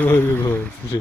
अरे बाप रे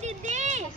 दीदी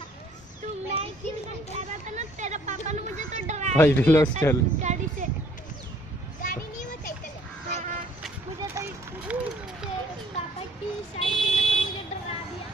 तू मैं क्यों नहीं कर रहा था ना तेरे पापा ने मुझे तो डरा भाई दिया चल गाड़ी से गाड़ी नहीं वो साइकिल है हाँ हाँ मुझे तो पापा की साइकिल ने तो मुझे डरा दिया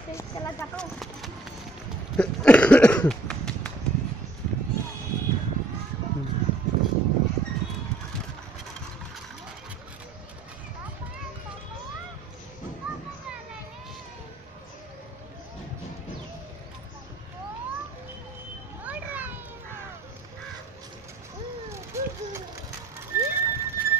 तो चला जाता हूँ